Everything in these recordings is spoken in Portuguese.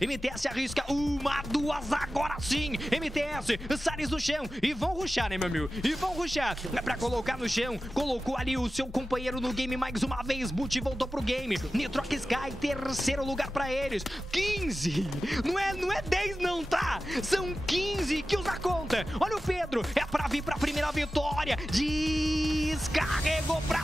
MTS arrisca uma, duas, agora sim. MTS, Salles no chão. E vão ruxar, né, meu amigo? E vão ruxar. É pra colocar no chão. Colocou ali o seu companheiro no game mais uma vez. Boot voltou pro game. Nitrox Sky, terceiro lugar pra eles. 15. Não é, não é 10 não, tá? São 15 que usa conta. Olha o Pedro. É pra vir pra primeira vitória. Descarregou pra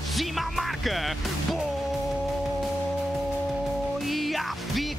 cima a marca.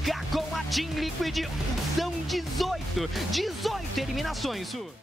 Fica com a Team Liquid. São 18. 18 eliminações. O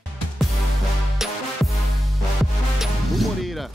Moreira.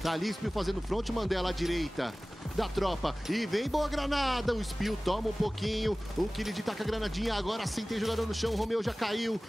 Talispe fazendo front, Mandela à direita da tropa. E vem boa granada. O Spill toma um pouquinho. O Killed taca a granadinha. Agora sim tem jogador no chão. O Romeu já caiu.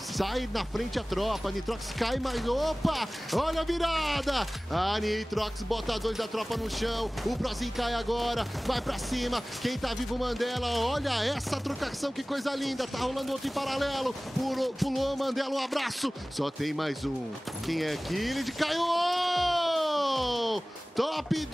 Sai na frente a tropa. Nitrox cai, mas opa! Olha a virada! A Nitrox bota dois da tropa no chão. O Prozinho cai agora. Vai pra cima. Quem tá vivo, Mandela. Olha essa trocação, que coisa linda. Tá rolando outro em paralelo. Pulou, pulou Mandela, um abraço. Só tem mais um. Quem é Killed? Caiu! Top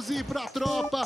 12 pra tropa.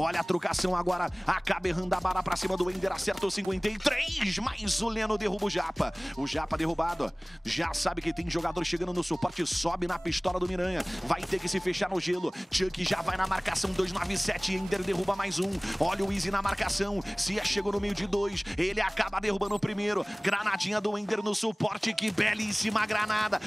Olha a trocação agora. Acaba errando a bala pra cima do Ender. Acerta o 53. Mas o Leno derruba o Japa. O Japa derrubado. Já sabe que tem jogador chegando no suporte. Sobe na pistola do Miranha. Vai ter que se fechar no gelo. Chuck já vai na marcação. 297. Ender derruba mais um. Olha o Easy na marcação. Cia chegou no meio de dois. Ele acaba derrubando o primeiro. Granadinha do Ender no suporte. Que belíssima granada.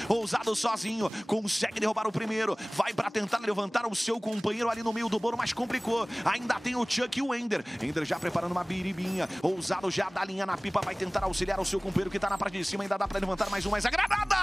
Ousado sozinho. Consegue derrubar o primeiro. Vai pra tentar levantar o seu companheiro ali no meio do bolo, mas complicou. Ainda tem o Chuck e o Ender. Ender já preparando uma biribinha. Ousado já dá linha na pipa. Vai tentar auxiliar o seu companheiro que tá na parte de cima. Ainda dá pra levantar mais um, mas a granada!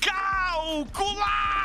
Calculada,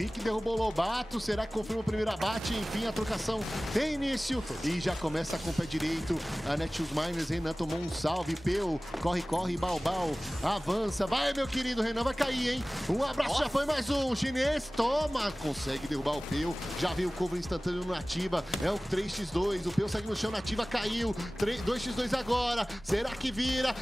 Rick derrubou Lobato. Será que confirma o primeiro abate? Enfim, a trocação tem início. E já começa com o pé direito. A Netius Miners, Renan tomou um salve. Peu, corre, corre, Balbal. Avança. Vai, meu querido Renan, vai cair, hein? Um abraço, já foi mais um. Chinês, toma. Consegue derrubar o Peu. Já viu o cover instantâneo no Ativa. É o 3x2. O Peu segue no chão, Nativa caiu. 3, 2x2 agora. Será que vira?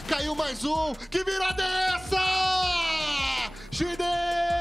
Caiu mais um. Que virada é essa? Chinês!